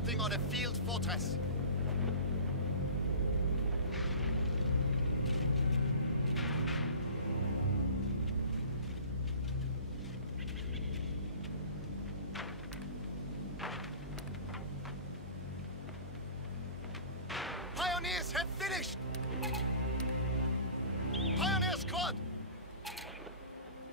starting on a field fortress.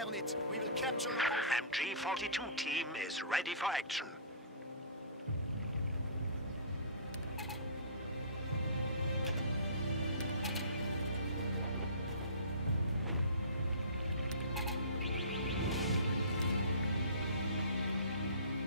Rely on it. We will capture it. MG-42 team is ready for action.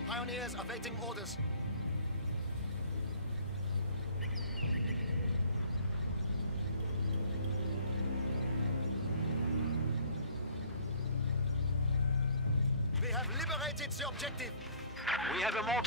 Pioneers awaiting orders.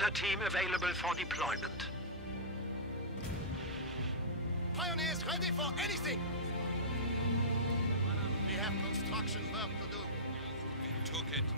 Have team available for deployment. Pioneers ready for anything. We have construction work to do. We took it.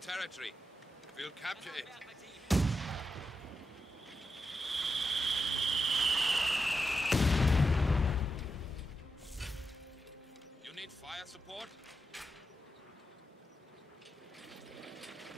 Territory. We'll capture it. You need fire support?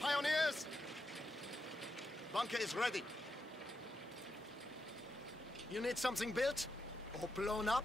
Pioneers. Bunker is ready. You need something built or blown up?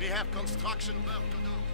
We have construction work to do.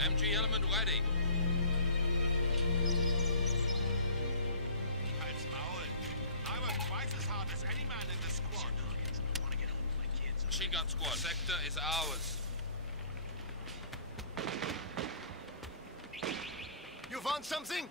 MG element ready. Halt's Maul. I work twice as hard as any man in the squad. Machine gun squad. Sector is ours. You found something?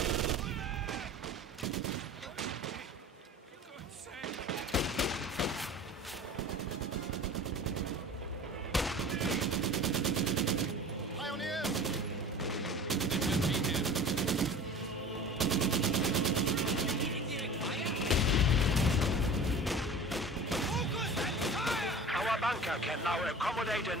Now accommodate an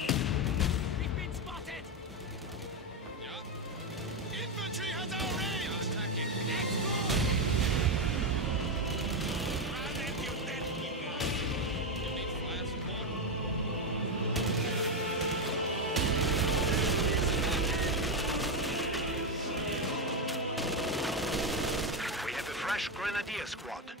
grenadier squad.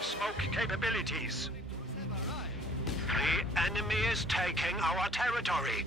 Smoke capabilities. The enemy is taking our territory.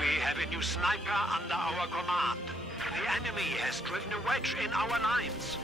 We have a new sniper under our command. The enemy has driven a wedge in our lines.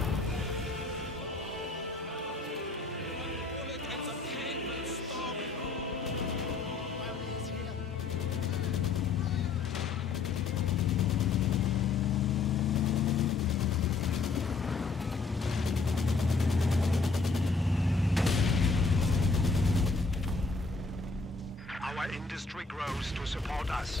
Grows to support us.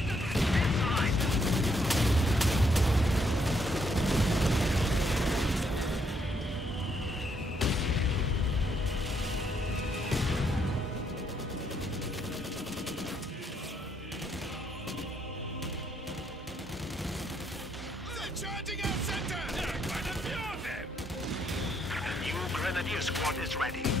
Grenadier squad is ready.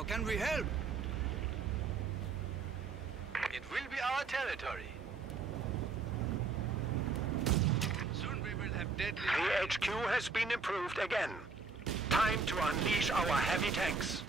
How can we help? It will be our territory. Soon we will have deadly... The HQ has been improved again. Time to unleash our heavy tanks.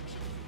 Under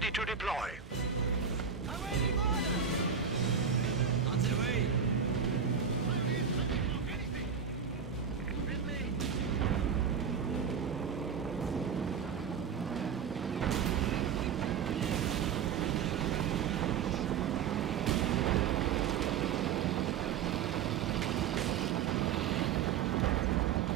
ready to deploy.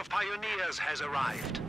Of pioneers has arrived.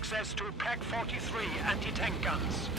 access to Pak-43 anti-tank guns.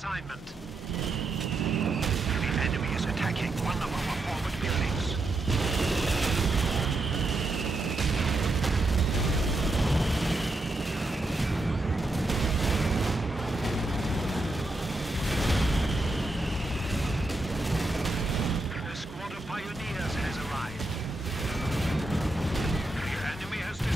assignment.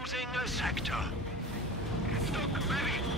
Losing a sector. Stock ready.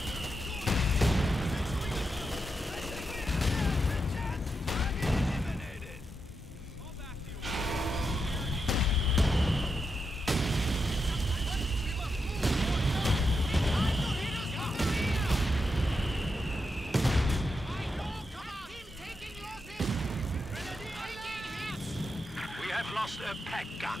Rebecca.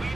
We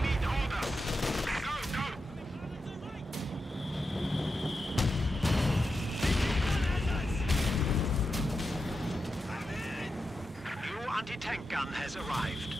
anti-tank gun has arrived.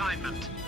assignment.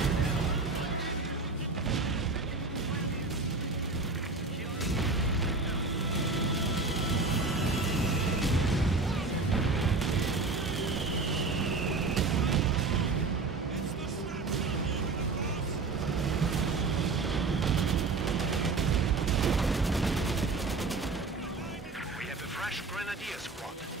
Grenadier Squad.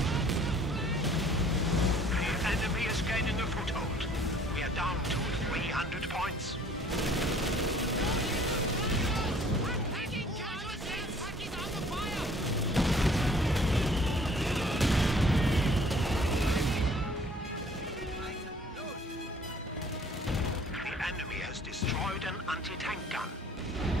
anti-tank gun.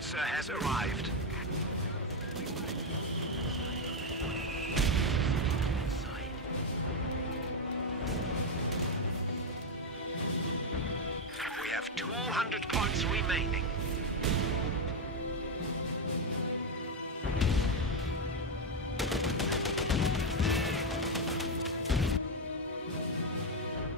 Scharfschütze has arrived.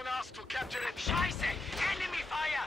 On us to capture it. Scheiße! Enemy fire!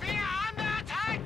We are under attack!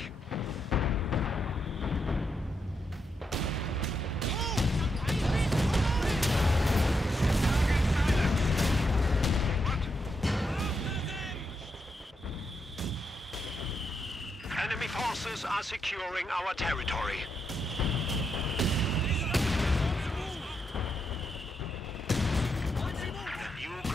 Enemy forces are securing our territory.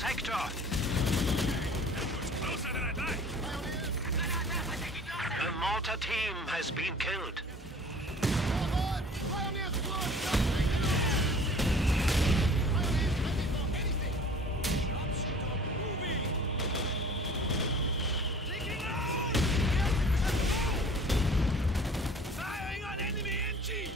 Sector. Closer than I'd like. The mortar team has been killed.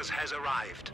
Pioneers has arrived.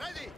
Ready!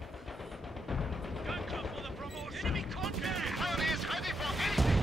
Gun for the promotion! Enemy contact! Pioneers ready for anything!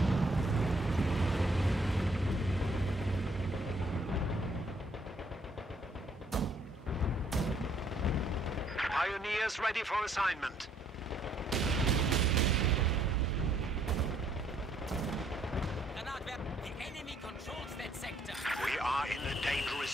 Pioneers ready for assignment.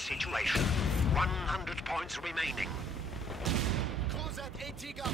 Situation. 100 points remaining. Cruise at AT gun.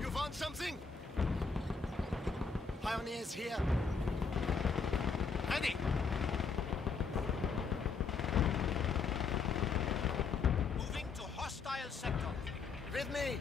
You found something? Pioneers here. Ready! Moving to hostile sector. With me!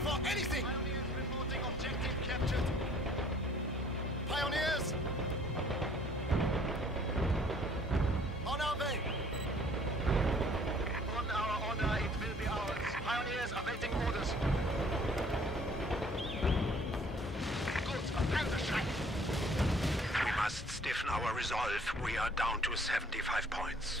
Resolve. We are down to 75 points.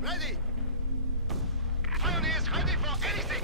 Ready! Pioneers ready for anything!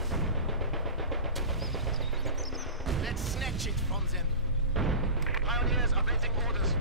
Let's snatch it from them. Pioneers awaiting orders.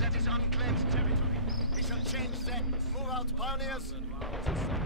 That is unclaimed territory. We shall change that. Move out, pioneers.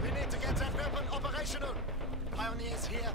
We need to get that weapon operational. Pioneers here.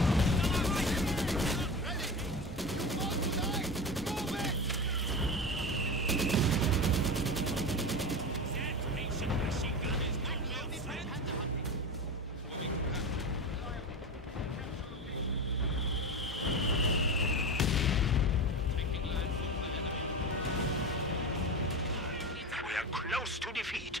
Defeat.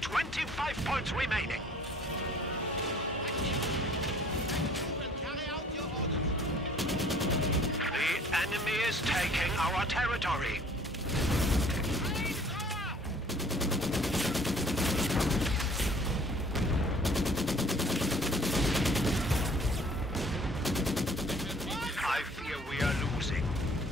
25 points remaining.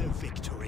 the victory.